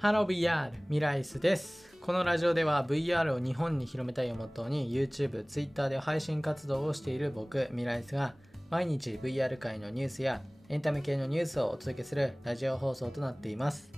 ハロー VR ミライスです。このラジオでは VR を日本に広めたいをモットーに YouTube、Twitter で配信活動をしている僕ミライスが毎日 VR 界のニュースやエンタメ系のニュースをお届けするラジオ放送となっています。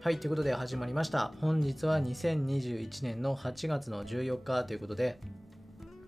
はいということで始まりました。本日は2021年の8月の14日ということで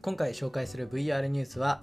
今回紹介する VR ニュースは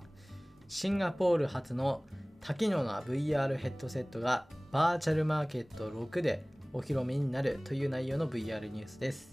シンガポール発の多機能な VR ヘッドセットがバーチャルマーケット6でお披露目になるという内容の VR ニュースです。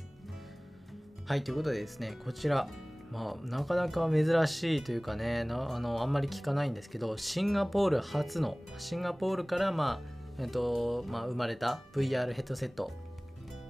はい、ということでですね、こちら、まあ、なかなか珍しいというかねあの、あんまり聞かないんですけど、シンガポール初の、シンガポールから、まあえっとまあ、生まれた VR ヘッドセット。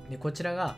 でこちらが、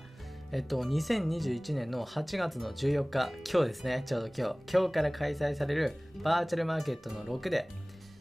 えっと、2021年の8月の14日、今日ですね、ちょうど今日、今日から開催されるバーチャルマーケットの6で、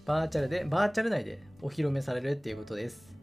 バーチャルで、バーチャル内でお披露目されるっていうことです。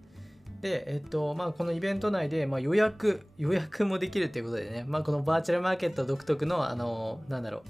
で、えっと、まあ、このイベント内で、まあ、予約、予約もできるっていうことでね、まあ、このバーチャルマーケット独特の、あの、なんだろう、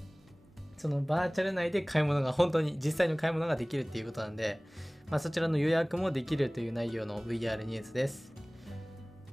そのバーチャル内で買い物が本当に実際の買い物ができるっていうことなんで、まあ、そちらの予約もできるという内容の VR ニュースです。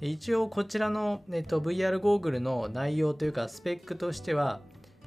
一応こちらの、えっと、VR ゴーグルの内容というかスペックとしては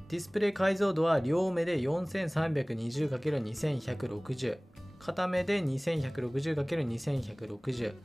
ディスプレイ解像度は両目で 4320×2160 片目で 2160×2160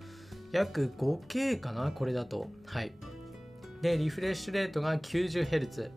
約 5K かなこれだと。はい。でリフレッシュレートが 90Hz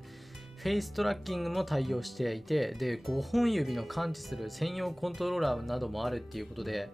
フェイストラッキングも対応していてで5本指の感知する専用コントローラーなどもあるっていうことで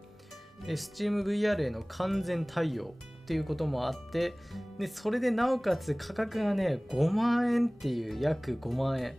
で SteamVR への完全対応っていうこともあってでそれでなおかつ価格がね5万円っていう約5万円。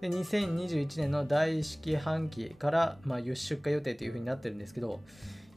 で2021年の第四半期から、まあ、出荷予定というふうになってるんですけど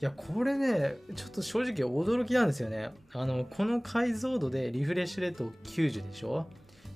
いやこれねちょっと正直驚きなんですよね。あのこの解像度でリフレッシュレート90でしょ？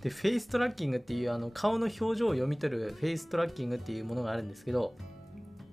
でフェイストラッキングっていうあの顔の表情を読み取るフェイストラッキングっていうものがあるんですけど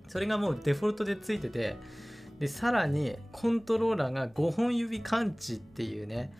それがもうデフォルトでついててでさらにコントローラーが5本指感知っていうね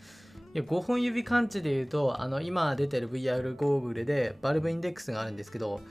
いや5本指感知でいうとあの今出てる VR ゴーグルでバルブインデックスがあるんですけど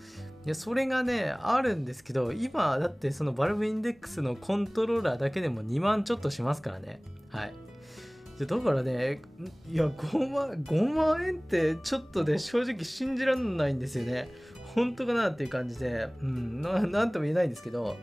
いやそれがねあるんですけど今だってそのバルブインデックスのコントローラーだけでも2万ちょっとしますからね。はい。だからねいや5万 ,5 万円ってちょっとね正直信じられないんですよね。本当かなっていう感じでうんなんとも言えないんですけど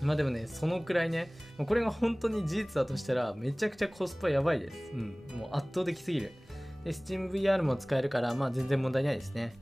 まあでもね、そのくらいね、これが本当に事実だとしたら、めちゃくちゃコスパやばいです。うん、もう圧倒的すぎる。で、SteamVR も使えるから、まあ全然問題ないですね。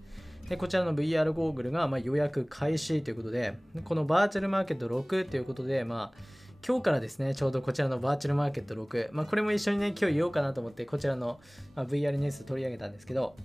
で、こちらの VR ゴーグルが、まあ、予約開始ということで、このバーチャルマーケット6ということで、まあ、今日からですね、ちょうどこちらのバーチャルマーケット6、まあ、これも一緒にね、今日言おうかなと思って、こちらの、ま VR ニュース取り上げたんですけど、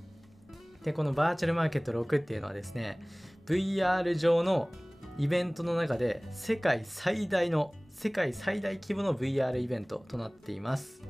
で、このバーチャルマーケット6っていうのはですね、VR 上のイベントの中で世界最大の世界最大規模の VR イベントとなっています。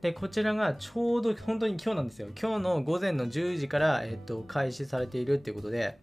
でこちらがちょうど本当に今日なんですよ。今日の午前の10時から、えっと、開始されているっていうことで、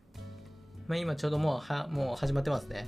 まあ、今ちょうどもうはもう始まってますね。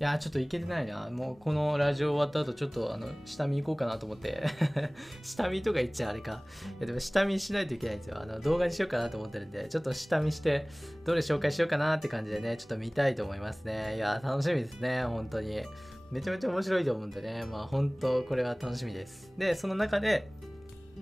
いやちょっといけてないな。もうこのラジオ終わった後、ちょっとあの下見行こうかなと思って 下見とか言っちゃあれか。いやでも下見しないといけないんですよ。あの動画にしようかなと思ってるんで、ちょっと下見して、どれ紹介しようかなって感じでね、ちょっと見たいと思いますね。いや、楽しみですね、本当に。めちゃめちゃ面白いと思うんでね、まあ本当これは楽しみです。で、その中で、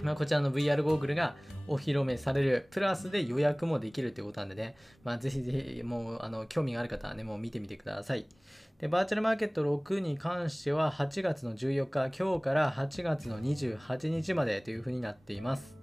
まあ、こちらの VR ゴーグルがお披露目される、プラスで予約もできるということなんでね、まあ、ぜひぜひ、もう、あの、興味がある方はね、もう見てみてください。で、バーチャルマーケット6に関しては8月の14日、今日から8月の28日までというふうになっています。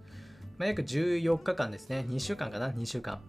まあ、約14日間ですね。2週間かな ?2 週間。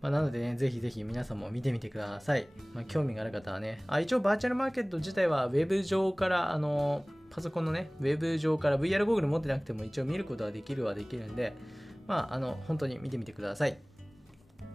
まあ、なのでね、ぜひぜひ皆さんも見てみてください。まあ、興味がある方はね。あ、一応バーチャルマーケット自体は Web 上から、あの、パソコンのね、Web 上から VR ゴーグル持ってなくても一応見ることはできるはできるんで、まあ、あの、本当に見てみてください。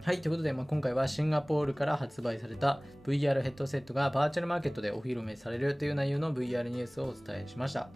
はい、ということで、まあ、今回はシンガポールから発売された VR ヘッドセットがバーチャルマーケットでお披露目されるという内容の VR ニュースをお伝えしました。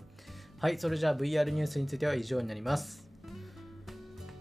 はい、それじゃあ VR ニュースについては以上になります。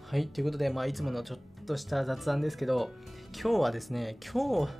はい、ということで、まあ、いつものちょっとした雑談ですけど、今日はですね、今日、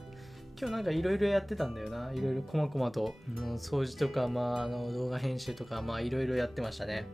今日なんかいろいろやってたんだよな。いろいろこまこまと、うん、掃除とか、まあ、あの動画編集とか、まあいろいろやってましたね。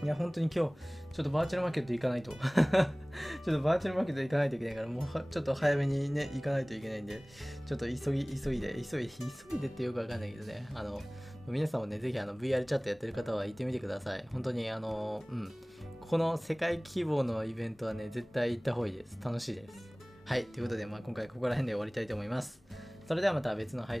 いや、本当に今日、ちょっとバーチャルマーケット行かないと。ちょっとバーチャルマーケット行かないといけないから、もうちょっと早めにね、行かないといけないんで、ちょっと急ぎ、急いで、急いで、急いでってよくわかんないけどね、あの、皆さんもね、ぜひあの VR チャットやってる方は行ってみてください。本当にあの、うん。この世界規模のイベントはね、絶対行った方がいいです。楽しいです。はい。ということで、まあ、今回ここら辺で終わりたいと思います。それではまた別の配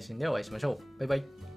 信でお会いしましょう。バイバイ。